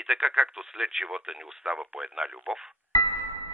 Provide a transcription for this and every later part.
И така както след живота ни остава по една любов,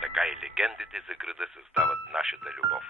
така и легендите за града създават нашата любов.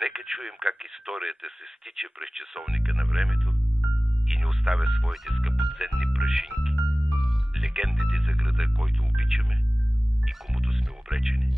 Нека чуем как историята се стича през часовника на времето и ни оставя своите скъпоценни прашинки. Легендите за града, който обичаме и комуто сме обречени.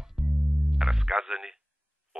Разказани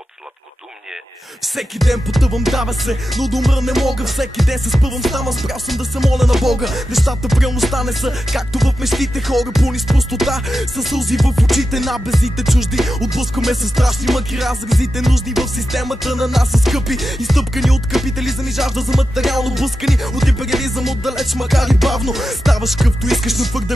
от сладкодумния. Всеки ден потъвам, дава се, но да умра не мога. Всеки ден се спъвам, ставам, спрял съм да се моля на Бога. Нещата в реалността не са, както в мечтите. Хора пуни с простота, с сълзи в очите На безите чужди, отблъскваме се страшни мъки Разразите нужди в системата на нас са скъпи. Изтъпкани от капитализъм и жажда за материално Блъскани. От империализъм отдалеч, макар и бавно. Ставаш къвто искаш, но твърде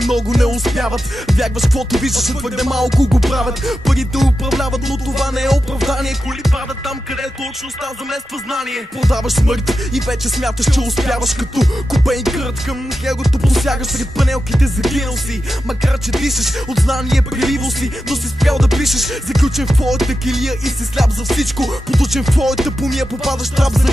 много не успяват. Вягваш каквото виждаш, твърде малко го правят. Парите управляват, но това не е оправдание Коли падат там, където точността замества знание Продаваш смърт и вече смяташ, че успяваш Като купейн крът към хегото посягаш Сред панелките загинал си. Макар че дишаш от знание преливал си Но си спрял да пишеш. Заключен в твоята килия и си сляп за всичко. Потучен в твоята помия попадаш трап за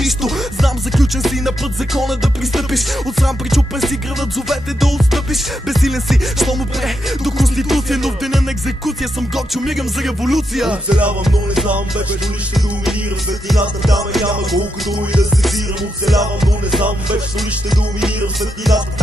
нищо. Знам заключен си на път закона да пристъпиш. От срам причупен си градът зовете да отстъпиш. Безсилен си, що му пре до конституция Но в деня на екзекуция съм горчо мигам за революция. Оцелявам, но не знам вече дали ще доминирам Светлината там е няма, колкото и да се взирам Оцелявам, но не знам вечно ли ще доминирам Светлината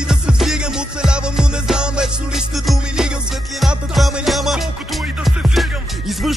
и да се взирам Оцелявам, но не знам вечно ли ще доминирам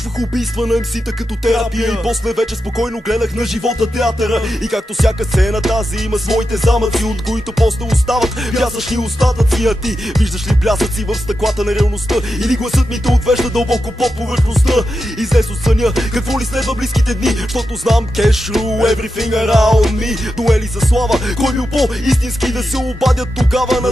Извършвах убийства на МС-та като терапия. И после вече спокойно гледах на живота театъра. И както всяка сцена тази има своите замъци От които после остават бясъчни остатъци. А ти виждаш ли блясъци в стъклата на реалността? Или гласът ми те отвежда дълбоко под повърхността? Излез от съня, какво ли следва близките дни? Защото знам rule everything around me. Дуели за слава, кой бил по-истински Да се обадят тогава на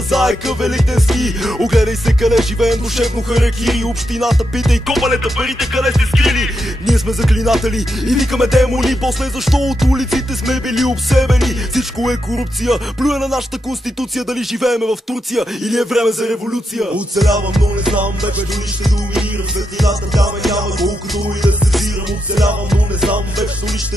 заека великденски Огледай се къде живеем душевно харакири Общината пита и копалета парите къде сте скрили. Ние сме заклинатели и викаме демони. После защо от улиците сме били обсебени? Всичко е корупция, плюе на нашата конституция Дали живееме в Турция или е време за революция. Оцелявам, но не знам вече дали ще доминирам. Светлината там е няма, колкото и да се взирам Оцелявам, но не знам вече дали ще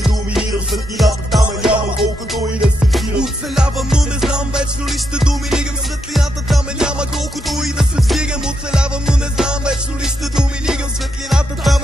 доминирам. Светлината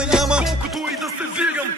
няма. Колкото и да се вигам.